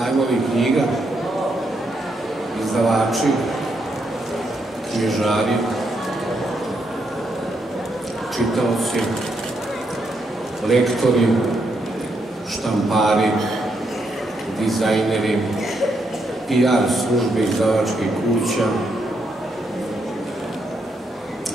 sajmovi knjiga, izdavači, knjižari, čitaoci, lektori, štampari, dizajneri, PR službe izdavačkih kuća,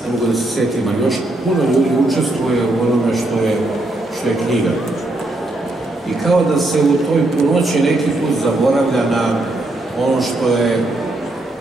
ne mogu da se sjetim, ali još puno ljudi učestvuje u onome što je, što je knjiga. I kao da se u toj punoći neki put zaboravlja na ono što je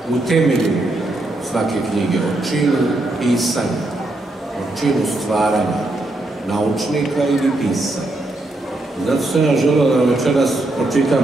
u temelju svake knjige, o činu pisanja, o činu stvaranja naučnika ili pisanja. Zato sam ja želeo da večeras pročitam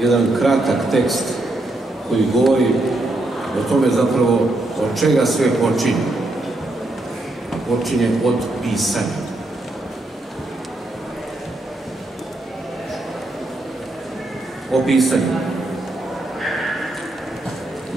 jedan kratak tekst koji govori o tome zapravo od čega sve počinje. Počinje od pisanja. O pisanju.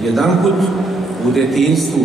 Jedanput u detinstvu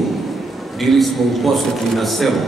bili smo u posjeti na selu.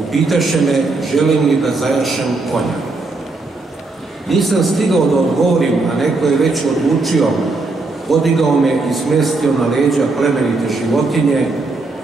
Upitaše me želim li da zajašem konja. Nisam stigao da odgovorim, a neko je već odlučio, podigao me i smestio na leđa plemenite životinje,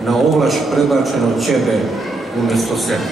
na ovlaš prebačeno čebe umjesto sebe.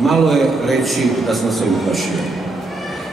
Malo je reći da sam se uplašio.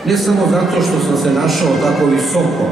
Ne samo zato što sam se našao tako visoko,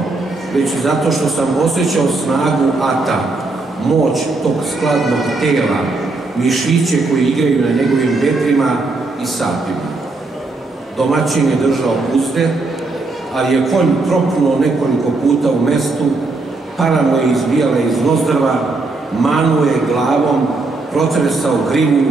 već zato što sam osjećao snagu ata, moć tog skladnog tela, mišiće koji igraju na njegovim vetrima i sapima. Domaćin je držao puste, ali je konj tropnuo nekoliko puta u mestu, para je izbijala iz nozdrva, manuo je glavom, protresao grivu,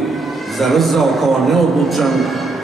zarzao kao neodlučan,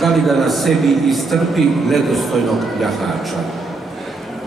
da li da na sebi istrpi nedostojnog jahača.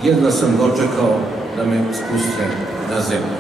Jedna sam dočekao da me spuste na zemlju.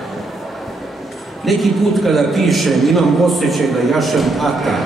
Neki put kada pišem imam osjećaj da jašem ata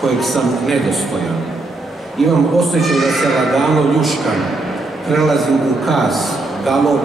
kojeg sam nedostojan. Imam osjećaj da se lagano ljuškam, prelazim u kas, galop,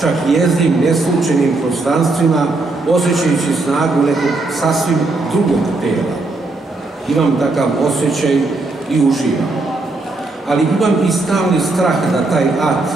čak jezdim neslučenim prostranstvima, osjećajući snagu nekog sasvim drugog tela. Imam takav osjećaj i uživam. Ali imam i stalni strah da taj at,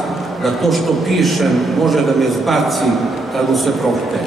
da to što pišem može da me zbaci kad mu se prohte.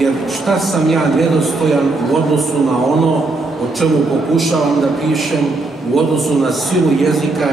Jer šta sam ja nedostojan u odnosu na ono o čemu pokušavam da pišem, u odnosu na silu jezika,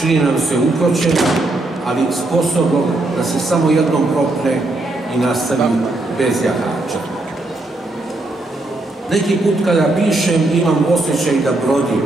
čini nam se ukročen, ali sposobno da se samo jednom propne i nastavi bez jahača. Neki put kada pišem imam osjećaj da brodim,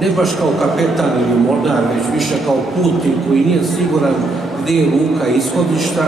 ne baš kao kapetan ili mornar, već više kao putnik koji nije siguran gdje je luka ishodišta,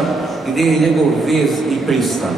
gdje je njegov vez i pristan.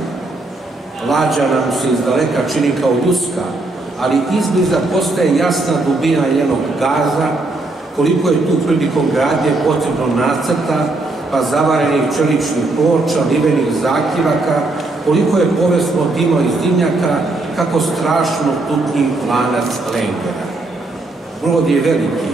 Lađa nam se iz daleka čini kao ljuska, ali izbliza postaje jasna dubina njenog gaza, koliko je tu prilikom gradnje potrebno nacrta, pa zavarenih čeličnih ploča, livenih zakivaka, koliko je povesno dima iz dimnjaka, kako strašno tutnji lanac lengera. Brod je veliki,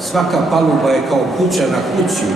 svaka paluba je kao kuća na kući,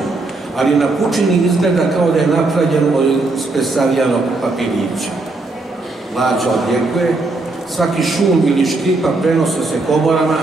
ali na pučini izgleda kao da je napravljen od spesavijanog papirića. Lađa odjekuje, svaki šum ili škripa prenose se komorama,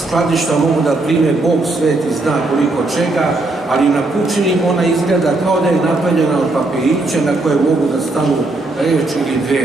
skladišta mogu da prime Bog sveti zna koliko čega, ali na pučini ona izgleda kao da je napravljena od papirića na koje mogu da stanu reč ili dve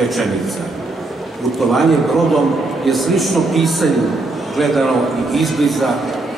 rečenica. Putovanje brodom je slično pisanju gledano i izbliza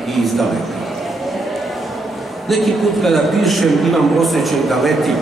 i izdaleka. Neki put kada pišem imam osjećaj da letim,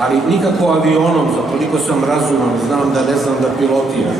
ali nikako avionom, za koliko sam razuman, znam da ne znam da pilotiram.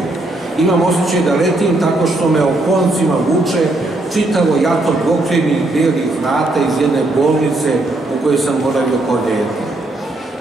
Imam osjećaj da letim tako što me o koncima vuče čitavo jato dvokrivnih bijelih vrata iz jedne bolnice u kojoj sam boravio kod djete.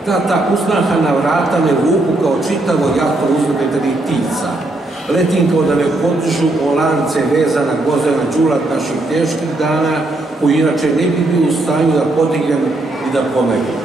Ta, ta uznahana vrata me vuku kao čitavo jato uzlepetnih tica. Letim kao da me podižu o lance vezana gozena džulat naših teških dana, koji inače ne bi bio u stanju da podignem i da pomerim.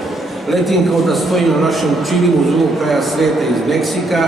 Letim kao da stojim na našem čilimu drugog kraja sveta iz Meksika,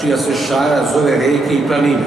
čija se šara zove reke i planine.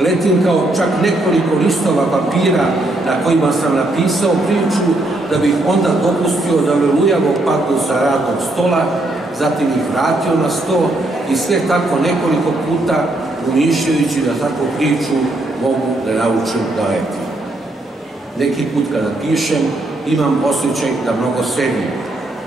Letim kao čak nekoliko listova papira na kojima sam napisao priču, da bih onda dopustio da lujavo padnu sa radnog stola, zatim ih vratio na sto i sve tako nekoliko puta umišljajući da takvu priču mogu da naučim da letim. Neki put kada pišem, imam osjećaj da mnogo sedim.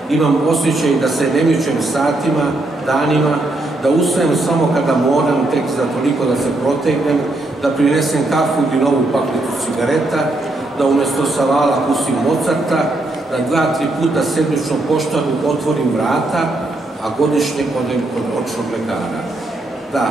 Imam osjećaj da se ne mičem satima, danima, da ustajem samo kada moram, tek za toliko da se protegnem, da prinesem kafu ili novu paklicu cigareta, da umjesto savala pusim Mozarta, da dva, tri puta sedmičnom poštaru otvorim vrata, a godišnje odem kod očnog lekara. Da,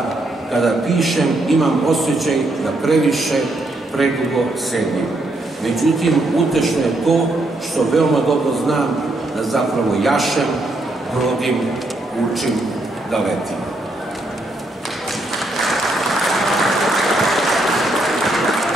kada pišem imam osjećaj da previše, predugo sedim. Međutim, utešno je to što veoma dobro znam da zapravo jašem, brodim, učim da letim.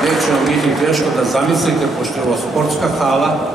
Neće vam biti teško da zamislite, pošto je ovo sportska hala,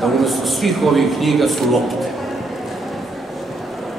da umjesto svih ovih knjiga su lopte.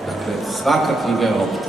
Dakle, svaka knjiga je lopta.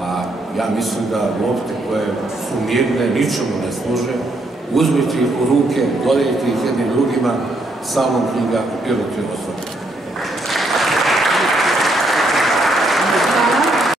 Pa ja mislim da lopte koje su mirne, ničemu ne služe, uzmite ih u ruke, dodajte ih jednim drugima, samom knjiga u piloti